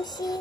mamsi.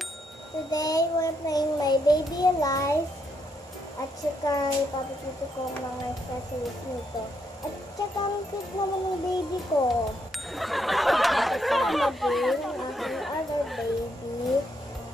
Today we're playing My Baby Alive. At saka ipapakita ko ang mga accessories nito. At saka ang cute naman ng baby ko. Kasama din ang aking other baby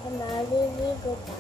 na maliligo pa.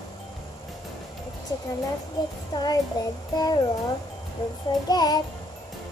At saka let's get started. Pero don't forget,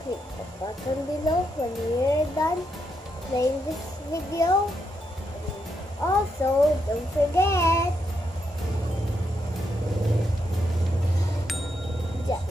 hit the button below when you're done playing this video. Also, don't forget just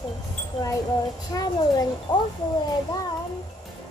subscribe our channel and also we're done.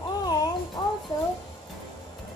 And also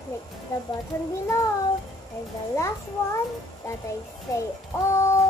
click the button below. And the last one that I say always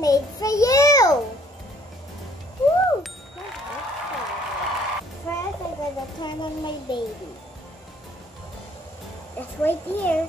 Made for you. Woo! First, I'm gonna turn on my baby. It's right here.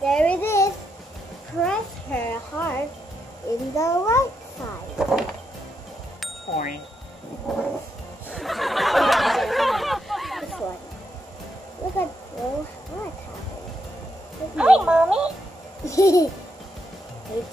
There it is. Press her heart in the right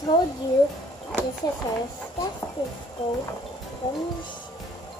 told you this is her stethoscope. When, sh-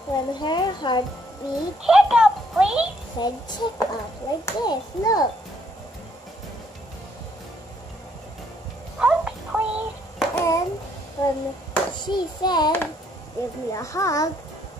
when her heartbeat Check up, please. said check up like this. Look. Hugs, please. And when she said give me a hug,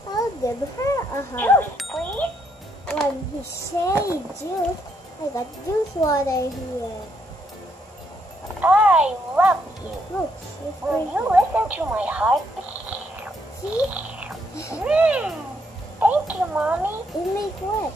I'll give her a hug. Juice, please. When he said juice, I got juice water here. Will you listen to my heart? See? Hmm. Thank you, Mommy. It wet.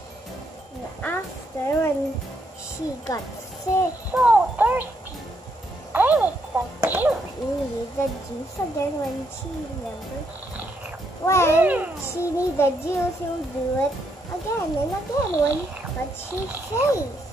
And after when she got sick, So thirsty. I need some juice. we need the juice again when she remembers. When she need the juice, you'll do it again and again when what she says.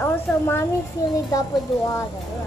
Also, mommy fill it up with water.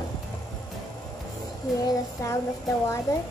Hear the sound of the water?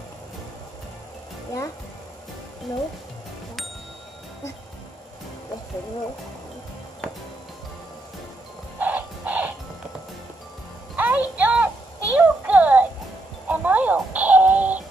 Yeah? No? It. I don't feel good. Am I okay?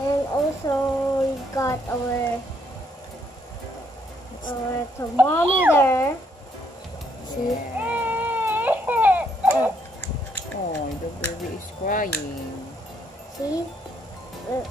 And also, we got our our thermometer. See? Oh, Oh, the baby is crying. see? Uh,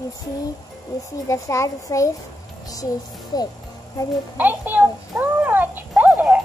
you see? You see the sad face? She's sick. Can you I feel this? so much better.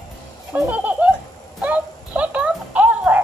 Best checkup ever.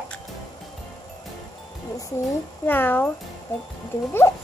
You see? Now, let's do this.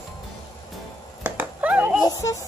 This is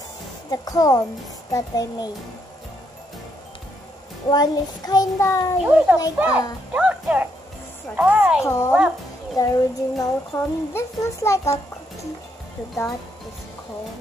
the combs that I made. One is kinda You're look like a doctor. flex I comb. love The original comb. This looks like a cookie. The dot is comb.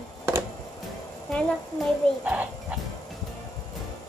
Kind of my baby.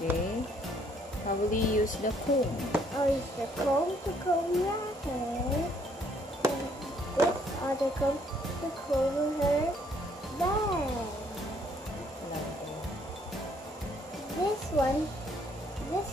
Okay. How will use the comb? Oh, is the comb to comb your hair. And this other comb to comb her back. This one,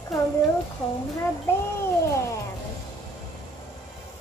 this comb will comb her band.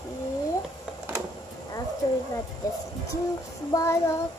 See? After we got this juice bottle.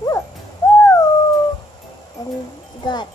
Look! Woo! And we got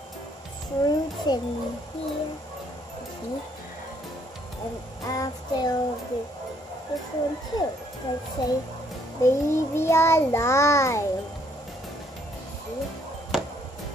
fruits in here. See? And after the, this one too. Let's say, baby alive. See?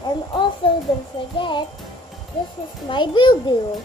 And also, don't forget, this is my boo boo.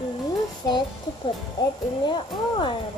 You use it to put it in your arm.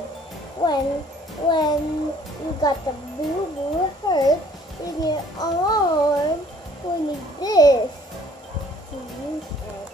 When when you got the boo boo hurt in your arm, we need this to use it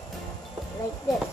like this.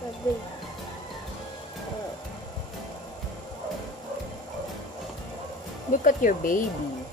For big. Look at your baby.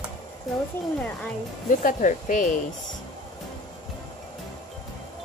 closing her eyes. Look at her face.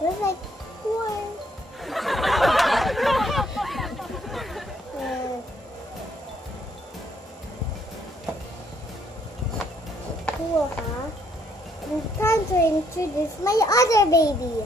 Looks like. Uh, cool, huh? And time to introduce my other baby.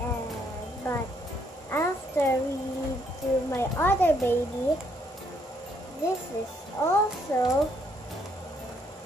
Uh, but after we do my other baby, this is also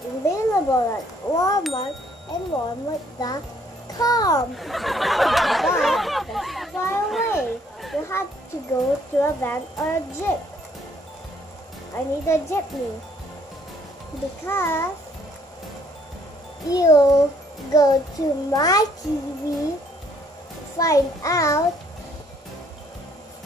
available at Walmart and Walmart.com. but that's far away. You have to go to a van or a jeep. I need a jeepney because you go to my TV, find out,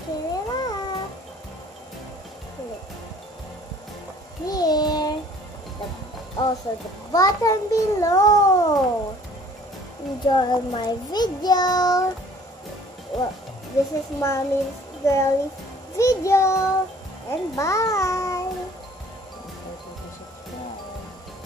it up. Here, also the button below. Enjoy my video. Well, this is mommy's girly video, and bye.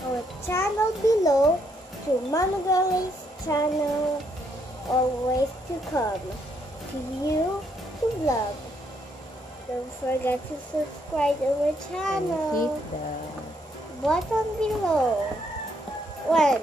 Our channel below to Mama Girlie's channel. Always to come to you to vlog. Don't forget to subscribe to our channel. Button below. When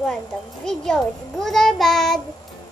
when the video is good or bad,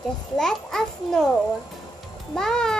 just let us know. Bye.